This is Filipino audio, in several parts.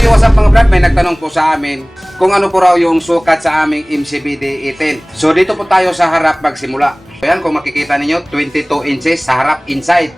yo, what's up mga brad? May nagtanong po sa amin kung ano po raw yung sukat sa aming MCBD 18. So dito po tayo sa harap magsimula. So yan, kung makikita ninyo, 22 inches sa harap inside.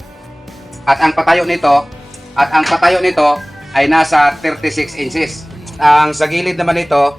At ang patayo nito, at ang patayo nito ay nasa 36 inches. Ang sa gilid naman nito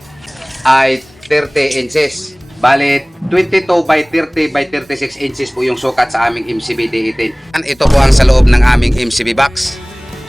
ay 30 inches. Bale, 22 by 30 by 36 inches po yung sukat sa aming MCBD 18. Yan, Ito po ang sa loob ng aming MCB box.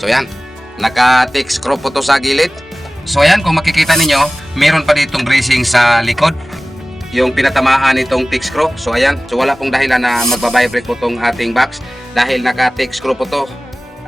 So yan, naka-tick screw po to sa gilid. So yan, kung makikita ninyo, meron pa ditong bracing sa likod. Yung pinatamaan itong tick screw. So ayan, so wala pong dahilan na magbabibrate po tong ating box dahil naka-tick screw po to.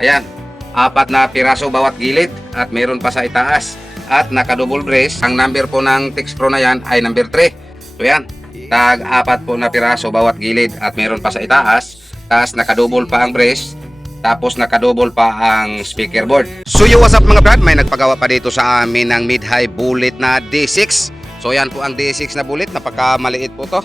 Ayan, apat na piraso bawat gilid at meron pa sa itaas. At naka-double brace. Ang number po ng tick screw na yan ay number 3. So yan, tag apat po na piraso bawat gilid at meron pa sa itaas. Tapos naka-double pa ang brace tapos nakadouble pa ang speaker board. So yo, what's up mga brad? May nagpagawa pa dito sa amin ng mid-high bullet na D6. So yan po ang D6 na bullet, napaka-maliit po to.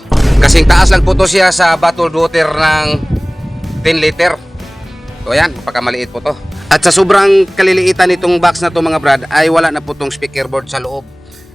Kasing taas lang po to siya sa bottle water ng 10 liter. So yan, napaka-maliit po to. At sa sobrang kaliliitan nitong box na to mga brad, ay wala na po tong speaker board sa loob.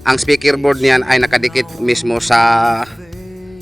Ang speaker board niyan ay nakadikit mismo sa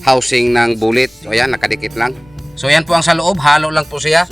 housing ng bullet. So yan, nakadikit lang. So yan po ang sa loob, halo lang po siya.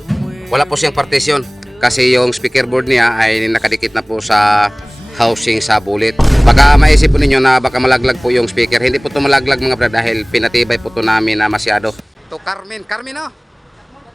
Wala po siyang partition kasi yung speaker board niya ay nakadikit na po sa housing sa bullet. Baka maisip po ninyo na baka malaglag po yung speaker. Hindi po ito malaglag mga brad dahil pinatibay po ito namin na masyado. To Carmen, Carmen oh.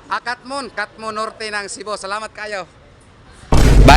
Akatmon, Katmo Norte ng Cebu. Salamat kayo.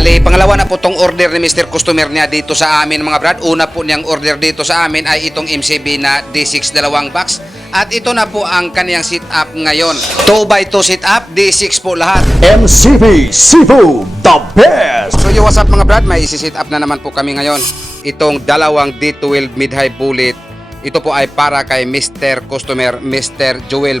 Bali, pangalawa na po tong order ni Mr. Customer niya dito sa amin mga brad. Una po niyang order dito sa amin ay itong MCB na D6 dalawang box. At ito na po ang kaniyang sit up ngayon. 2x2 sit up, D6 po lahat. MCB Seafood, the best! So yo, what's up mga brad? May isi-sit up na naman po kami ngayon. Itong dalawang D12 mid-high bullet. Ito po ay para kay Mr. Customer, Mr. Joel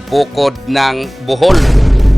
Bukod ng Bohol.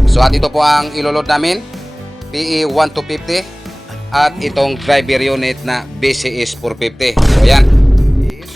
So at ito po ang ilolod namin. PE 1250 at itong driver unit na BCS 450. So yan.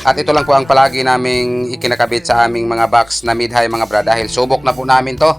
At ito lang po ang palagi naming ikinakabit sa aming mga box na mid-high mga brad dahil subok na po namin to.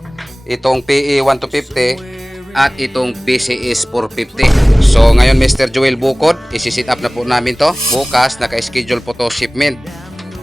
Itong PE 1250 at itong BCS 450. So ngayon Mr. Joel Bukod, isi-sit up na po namin to. Bukas naka-schedule po to shipment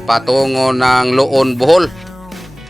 patungo ng Loon Bohol.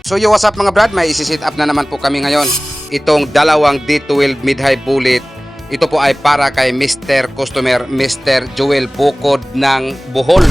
So yo, what's up mga brad? May isi-sit up na naman po kami ngayon. Itong dalawang D12 mid-high bullet. Ito po ay para kay Mr. Customer, Mr. Joel Bukod ng Bohol.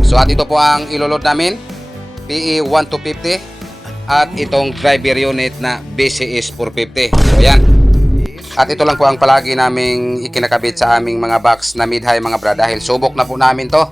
So at ito po ang ilolod namin. PE 1250 at itong driver unit na BCS 450. So yan. At ito lang po ang palagi naming ikinakabit sa aming mga box na mid-high mga brad dahil subok na po namin to.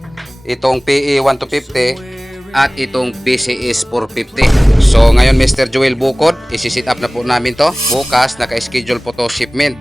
Itong PE 1250 at itong BCS 450. So ngayon Mr. Joel Bukod, isi-sit up na po namin to. Bukas naka-schedule po to shipment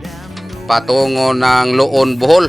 patungo ng Loon Bohol.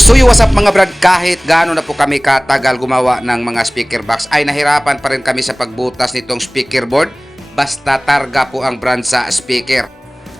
So yung what's up mga brad, kahit gaano na po kami katagal gumawa ng mga speaker box ay nahirapan pa rin kami sa pagbutas nitong speaker board basta targa po ang brand sa speaker.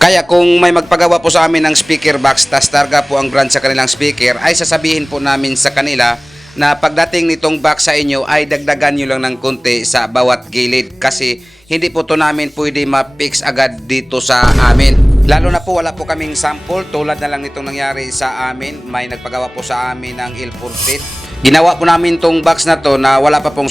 Kaya kung may magpagawa po sa amin ng speaker box tas targa po ang brand sa kanilang speaker ay sasabihin po namin sa kanila na pagdating nitong box sa inyo ay dagdagan nyo lang ng konti sa bawat gilid kasi hindi po to namin pwede ma-fix agad dito sa amin. Lalo na po wala po kaming sample tulad na lang nitong nangyari sa amin. May nagpagawa po sa amin ng Il-Portit. Ginawa po namin tong box na to na wala pa pong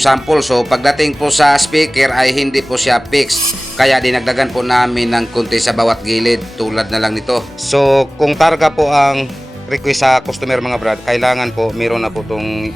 sample. So pagdating po sa speaker ay hindi po siya fix. Kaya dinagdagan po namin ng konti sa bawat gilid tulad na lang nito. So kung targa po ang request sa customer mga brad, kailangan po meron na po tong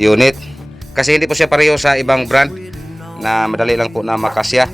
unit. Kasi hindi po siya pareho sa ibang brand na madali lang po na makasya.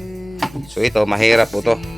So ito, mahirap po to.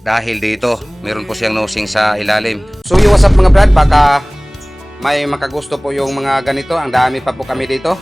Dahil dito, meron po siyang nosing sa ilalim. So yung what's up mga brad, baka may makagusto po yung mga ganito. Ang dami pa po kami dito.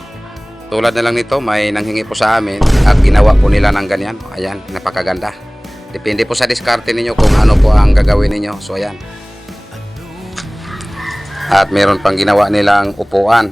Tulad na lang nito, may nanghingi po sa amin at ginawa po nila ng ganyan. Ayan, napakaganda. Depende po sa diskarte ninyo kung ano po ang gagawin ninyo. So ayan. At meron pang ginawa nilang upuan.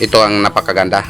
Ito ang napakaganda.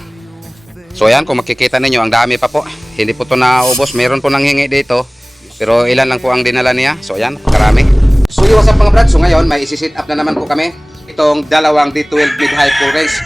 So ayan, kung makikita ninyo, ang dami pa po. Hindi po to naubos. Meron po nanghingi dito. Pero ilan lang po ang dinala niya. So ayan, karami. So yung up mga brad? So ngayon, may isi-sit up na naman po kami. Itong dalawang D12 mid-high full range.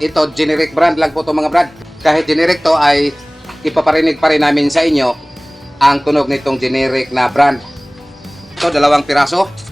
Ito, generic brand lang po to mga brad. Kahit generic to ay ipaparinig pa rin namin sa inyo ang tunog nitong generic na brand. Ito, dalawang piraso.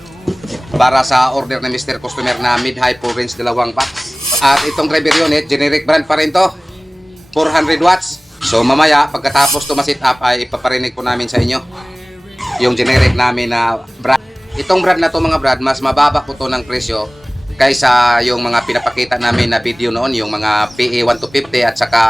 para sa order ng Mr. Customer na mid-high full range dalawang box. At itong driver unit, generic brand pa rin to. 400 watts. So mamaya, pagkatapos to ma-set up ay ipaparinig po namin sa inyo yung generic namin na brand. Itong brand na to mga brad, mas mababa po to ng presyo kaysa yung mga pinapakita namin na video noon, yung mga PE 1250 at saka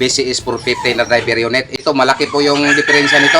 BCS 450 na driver unit. Ito, malaki po yung diferensya nito.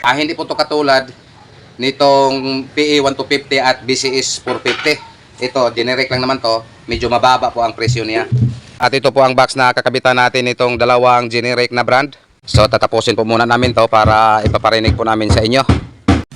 Ah, hindi po to katulad nitong PE 150 at BCS 450. Ito, generic lang naman to. Medyo mababa po ang presyo niya. At ito po ang box na kakabitan natin itong dalawang generic na brand. So tatapusin po muna namin to para ipaparinig po namin sa inyo.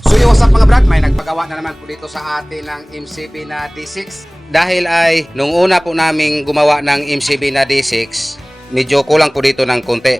So yung up mga brad, may nagpagawa na naman po dito sa atin ng MCB na D6. Dahil ay nung una po naming gumawa ng MCB na D6, medyo kulang po dito ng konti.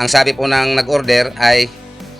Ang sabi po ng nag-order ay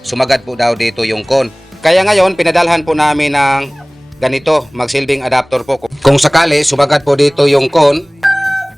sumagad po daw dito yung con. Kaya ngayon, pinadalhan po namin ng ganito, magsilbing adapter po. Kung sakali, sumagad po dito yung con,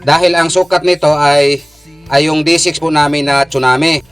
dahil ang sukat nito ay, ay yung D6 po namin na Tsunami.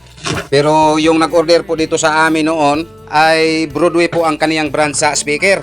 Pero yung nag-order po dito sa amin noon ay Broadway po ang kaniyang brand sa speaker.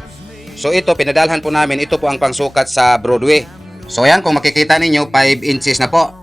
So ito, pinadalhan po namin, ito po ang pangsukat sa Broadway. So yan, kung makikita ninyo, 5 inches na po.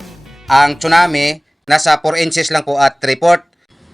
Ang Tsunami, nasa 4 inches lang po at 3 port.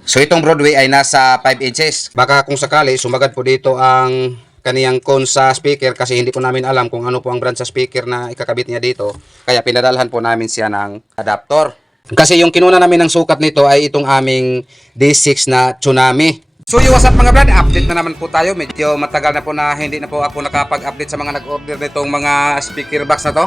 So itong Broadway ay nasa 5 inches. Baka kung sakali, sumagad po dito ang kaniyang con sa speaker kasi hindi po namin alam kung ano po ang brand sa speaker na ikakabit niya dito. Kaya pinadalhan po namin siya ng adapter. Kasi yung kinuna namin ng sukat nito ay itong aming D6 na Tsunami. So yung what's up mga brad, update na naman po tayo. Medyo matagal na po na hindi na po ako nakapag-update sa mga nag-order nitong mga speaker box na to.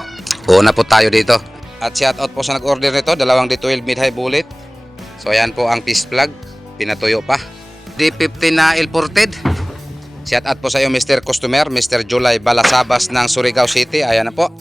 Una po tayo dito. At shout out po sa nag-order nito, dalawang D12 mid-high bullet. So ayan po ang piece plug, pinatuyo pa. D15 na imported. Shout out po sa iyo Mr. Customer, Mr. July Balasabas ng Surigao City. Ayan na po.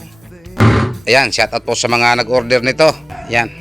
Ayan, shout out po sa mga nag-order nito. Ayan,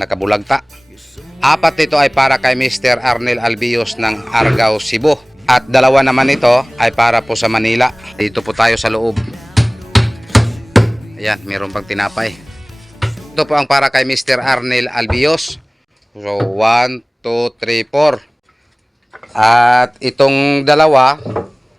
nakabulagta. Apat nito ay para kay Mr. Arnel Albios ng Argao, Cebu. At dalawa naman nito ay para po sa Manila. Dito po tayo sa loob. Ayan, meron pang tinapay. Ito po ang para kay Mr. Arnel Albios. So, 1, 2, 3, 4. At itong dalawa,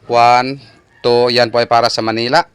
1, 2, yan po ay para sa Manila.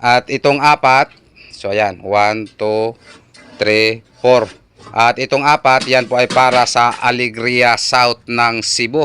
At itong apat, so ayan, 1, 2, 3, 4. At itong apat, yan po ay para sa Alegria South ng Cebu.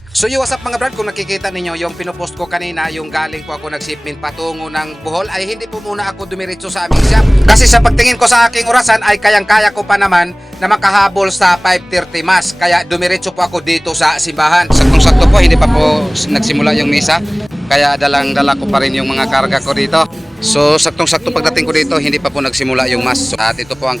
So yung what's mga brad, kung nakikita ninyo yung pinopost ko kanina, yung galing po ako nag-shipment patungo ng Bohol, ay hindi po muna ako dumiretso sa aming shop. Kasi sa pagtingin ko sa aking orasan ay kayang-kaya ko pa naman na makahabol sa 5.30 mas. Kaya dumiretso po ako dito sa simbahan. Saktong-sakto po, hindi pa po nagsimula yung misa. Kaya dalang-dala ko pa rin yung mga karga ko dito. So saktong-sakto pagdating ko dito, hindi pa po nagsimula yung mas. At ito po ang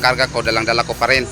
karga ko, dalang-dala ko pa rin.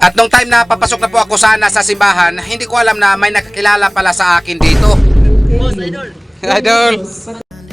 At nung time na papasok na po ako sana sa simbahan, hindi ko alam na may nakakilala pala sa akin dito. Idol!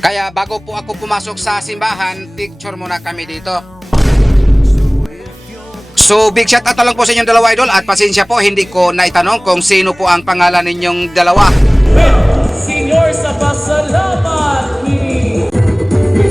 Kaya bago po ako pumasok sa simbahan, picture muna kami dito. So big shout out lang po sa inyong dalawa idol at pasensya po hindi ko naitanong kung sino po ang pangalan ninyong dalawa. Senyor sa pasalamat ni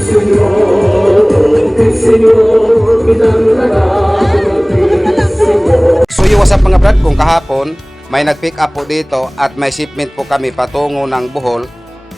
So brad, kung kahapon may nag-pick up po dito at may shipment po kami patungo ng Bohol.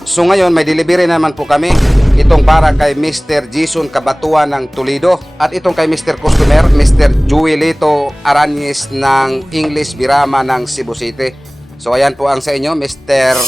So ngayon may delivery naman po kami. Itong para kay Mr. Jason Kabatuan ng Toledo at itong kay Mr. Customer, Mr. Joelito Arañez ng English Birama ng Cebu City. So ayan po ang sa inyo, Mr.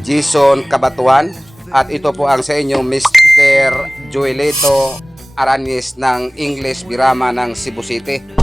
Jason Kabatuan at ito po ang sa inyo, Mr. Joelito Arañez ng English Birama ng Cebu City.